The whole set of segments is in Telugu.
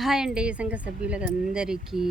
హాయ్ అండి సంఘ సభ్యులకు అందరికీ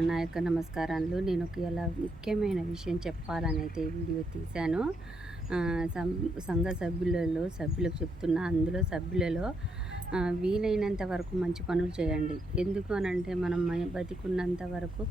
నా యొక్క నమస్కారాలు. నేను ఒక ఎలా ముఖ్యమైన విషయం చెప్పాలని అయితే వీడియో తీశాను. సం- సంఘ సభ్యులలో సభ్యులకు చెప్తున్నా అందులో సభ్యులలో వీలైనంత వరకు మంచి పనులు చేయండి. ఎందుకు అని అంటే మనం బతికున్నంత వరకు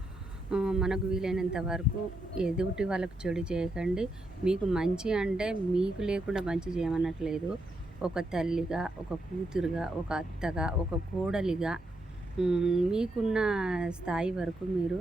మనకు వీలైనంత వరకు ఎదుటి వాళ్ళకు చెడు చేయకండి. మీకు మంచి అంటే మీకు లేకుండా మంచి చేయమనట్లేదు. ఒక తల్లిగా ఒక కూతురుగా ఒక అత్తగా ఒక కోడలిగా మీకున్న స్థాయి వరకు మీరు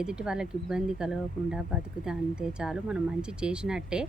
ఎదుటి వాళ్ళకి ఇబ్బంది కలగకుండా బతికితే అంతే చాలు. మనం మంచి చేసినట్టే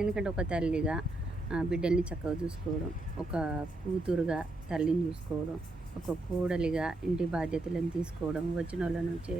ఎందుకంటే ఒక తల్లిగా బిడ్డల్ని చక్కగా చూసుకోవడం ఒక కూతురుగా తల్లిని చూసుకోవడం ఒక కోడలిగా ఇంటి బాధ్యతలను తీసుకోవడం వచ్చిన వాళ్ళను చే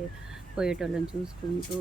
పోయేటోళ్ళని చూసుకుంటూ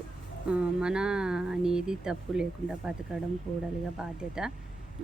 మన అనేది తప్పు లేకుండా బతకడం కోడలిగా బాధ్యత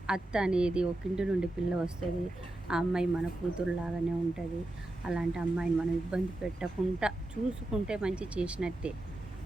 అత్త అనేది ఒక ఇంటి నుండి పిల్ల వస్తుంది. ఆ అమ్మాయి మన కూతురులాగానే ఉంటుంది. అలాంటి అమ్మాయిని మనం ఇబ్బంది పెట్టకుండా చూసుకుంటే మంచి చేసినట్టే.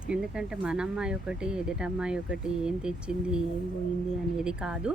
ఎందుకంటే మన అమ్మాయి ఒకటి ఎదుట అమ్మాయి ఒకటి ఏం తెచ్చింది ఏం పోయింది అనేది కాదు.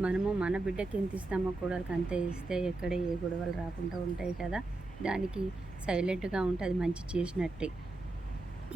మనము మన బిడ్డకి ఎంత ఇస్తామో కూడలకి అంతే ఇస్తే ఎక్కడ ఏ గొడవలు రాకుండా ఉంటాయి కదా. దానికి సైలెంట్గా ఉంటుంది మంచి చేసినట్టే.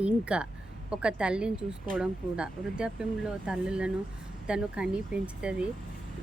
ఇంకా ఒక తల్లిని చూసుకోవడం కూడా వృద్ధాప్యంలో తల్లులను తను కని పెంచుతుంది.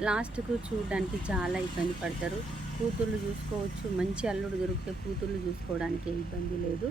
లాస్ట్కు చూడడానికి చాలా ఇబ్బంది పడతారు. కూతుళ్ళు చూసుకోవచ్చు మంచి అల్లుడు దొరికితే కూతుళ్ళు చూసుకోవడానికి ఇబ్బంది లేదు.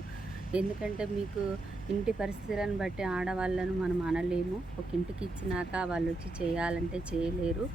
ఎందుకంటే మీకు ఇంటి పరిస్థితులను బట్టి ఆడవాళ్ళను మనం అనలేము. ఒక ఇంటికి ఇచ్చినాక వాళ్ళు వచ్చి చేయాలంటే చేయలేరు.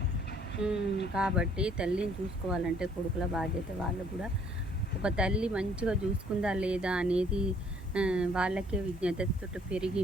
కాబట్టి తల్లిని చూసుకోవాలంటే కొడుకుల బాధ్యత వాళ్ళు కూడా. ఒక తల్లి మంచిగా చూసుకుందా లేదా అనేది వాళ్ళకే విజ్ఞతతో పెరిగి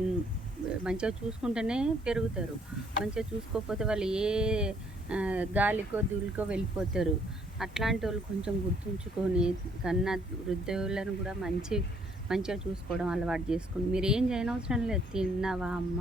మంచిగా చూసుకుంటేనే పెరుగుతారు. మంచిగా చూసుకోకపోతే వాళ్ళు ఏ గాలికో ధూళికో వెళ్ళిపోతారు. అట్లాంటి వాళ్ళు కొంచెం గుర్తుంచుకొని కన్నా వృద్ధులను కూడా మంచి మంచిగా చూసుకోవడం అలవాటు చేసుకుని మీరు ఏం చేయనవసరం లేదు. తిన్నావా అమ్మ?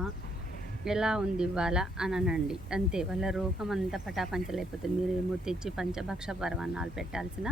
ఎలా ఉంది ఇవాళ? అని అనండి అంతే. వాళ్ళ రోగం అంతా పటాపంచలైపోతుంది. మీరేమో తెచ్చి పంచభక్ష పరమాన్నాలు పెట్టాల్సిన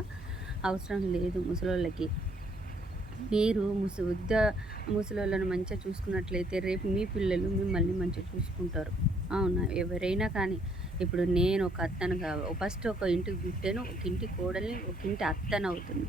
అవసరం లేదు ముసలోళ్ళకి. మీరు ముసు వృద్ధ ముసలోళ్ళను మంచిగా చూసుకున్నట్లయితే రేపు మీ పిల్లలు మిమ్మల్ని మంచిగా చూసుకుంటారు. అవునా? ఎవరైనా కానీ ఇప్పుడు నేను ఒక అత్తనుగా ఫస్ట్ ఒక ఇంటికి బిడ్డను ఒక ఇంటి కోడల్ని ఒక ఇంటి అత్తను అవుతుంది.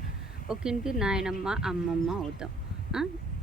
ఒక ఇంటి నాయనమ్మ అమ్మమ్మ అవుతాం.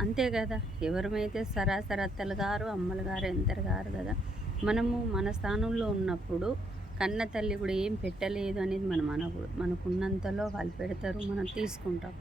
అంతే కదా? ఎవరమైతే సరాసరి అత్తలు గారు అమ్మలు గారు ఎంతరు గారు కదా? మనము మన స్థానంలో ఉన్నప్పుడు కన్న తల్లి కూడా ఏం పెట్టలేదు అనేది మనం అనకూడదు. మనకున్నంతలో వాళ్ళు పెడతారు మనం తీసుకుంటాం.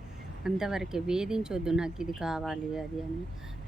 అంతవరకే వేధించొద్దు నాకు ఇది కావాలి అది అని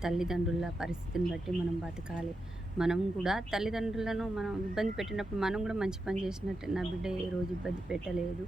తల్లిదండ్రుల పరిస్థితిని బట్టి మనం బతకాలి. మనం కూడా తల్లిదండ్రులను మనం ఇబ్బంది పెట్టినప్పుడు మనం కూడా మంచి పని చేసినట్టు నా బిడ్డ ఏ రోజు ఇబ్బంది పెట్టలేదు.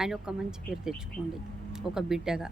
అని ఒక మంచి పేరు తెచ్చుకోండి ఒక బిడ్డగా.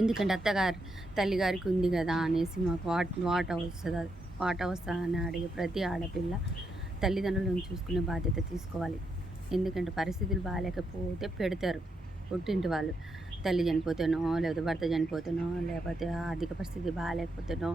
ఎందుకంటే అత్తగారు తల్లిగారికి ఉంది కదా అనేసి మాకు వాట్ వాట వస్తుందా వాట వస్తుందా అని అడిగే ప్రతి ఆడపిల్ల తల్లిదండ్రులను చూసుకునే బాధ్యత తీసుకోవాలి. ఎందుకంటే పరిస్థితులు బాగాలేకపోతే పెడతారు పుట్టింటి వాళ్ళు. తల్లి చనిపోతేనో లేకపోతే భర్త చనిపోతేనో లేకపోతే ఆర్థిక పరిస్థితి బాగాలేకపోతేనో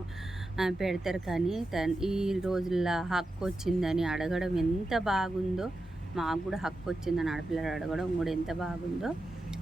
పెడతారు. కానీ తన్- ఈ రోజుల్లో హక్కు వచ్చిందని అడగడం ఎంత బాగుందో మాకు కూడా హక్కు వచ్చిందని ఆడపిల్లలు అడగడం కూడా ఎంత బాగుందో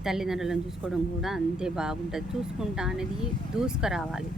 తల్లిదండ్రులను చూసుకోవడం కూడా అంతే బాగుంటుంది. చూసుకుంటా అనేది దూసుకురావాలి.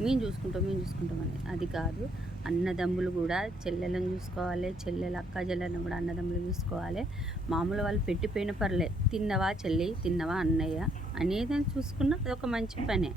మేము చూసుకుంటాం మేము చూసుకుంటాం అని. అది కాదు. అన్నదమ్ములు కూడా చెల్లెలను చూసుకోవాలి చెల్లెలు అక్క చెల్లెలను కూడా అన్నదమ్ములు చూసుకోవాలి. మామూలు వాళ్ళు పెట్టిపోయిన పర్లే తిన్నవా చెల్లి తిన్నవా అన్నయ్య అనేది చూసుకున్న అది ఒక మంచి పనే.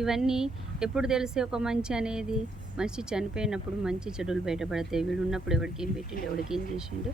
ఇవన్నీ ఎప్పుడు తెలిసే ఒక మంచి అనేది. మనిషి చనిపోయినప్పుడు మంచి చెడులు బయటపడతాయి వీడు ఉన్నప్పుడు ఎవరికి ఏం పెట్టిండు ఎవరికి ఏం చేసిండు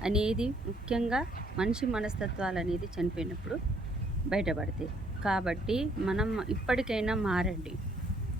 అనేది ముఖ్యంగా మనిషి మనస్తత్వాలు అనేది చనిపోయినప్పుడు బయటపడతాయి. కాబట్టి మనం ఇప్పటికైనా మారండి.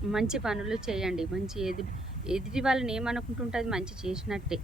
మంచి పనులు చేయండి. మంచి ఏది ఎదుటి వాళ్ళని ఏమనుకుంటుంటే అది మంచి చేసినట్టే.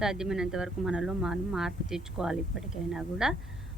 సాధ్యమైనంత వరకు మనలో మనం మార్పు తెచ్చుకోవాలి ఇప్పటికైనా కూడా.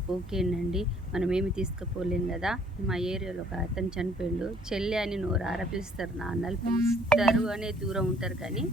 ఓకేనండి. మనం ఏమి తీసుకుపోలేం కదా. మా ఏరియాలో ఒక అతను చనిపోయిండు. చెల్లె అని నోరు ఆర పిలుస్తారు నాన్నలు. పిలుస్తారు అనే దూరం ఉంటారు కానీ.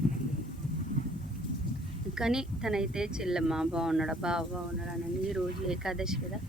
కానీ తనైతే చెల్లెమ్మ బాగున్నాడా? బావ బాగున్నాడా అని ఈ రోజు ఏకాదశి కదా.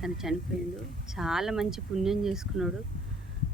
తను చనిపోయిండు. చాలా మంచి పుణ్యం చేసుకున్నాడు.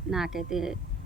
నాకైతే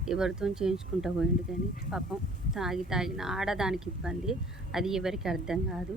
ఎవరితో చేయించుకుంటా పోయిండు కానీ పాపం తాగి తాగిన ఆడదానికి ఇబ్బంది. అది ఎవరికి అర్థం కాదు.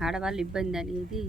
ఆడవాళ్ళ ఇబ్బంది అనేది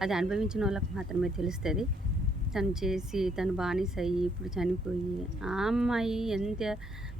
అది అనుభవించిన వాళ్ళకి మాత్రమే తెలుస్తుంది. తను చేసి తను బానిస అయ్యి ఇప్పుడు చనిపోయి ఆ అమ్మాయి ఎంత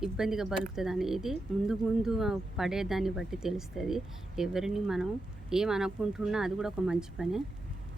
ఇబ్బందిగా బతుకుతుంది అనేది ముందు ముందు పడేదాన్ని బట్టి తెలుస్తుంది. ఎవరిని మనం ఏం అనుకుంటున్నా అది కూడా ఒక మంచి పనే.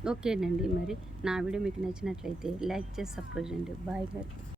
ఓకేనండి మరి నా వీడియో మీకు నచ్చినట్లయితే లైక్ చేసి సపోర్ట్ చేయండి. బాయ్ మరి.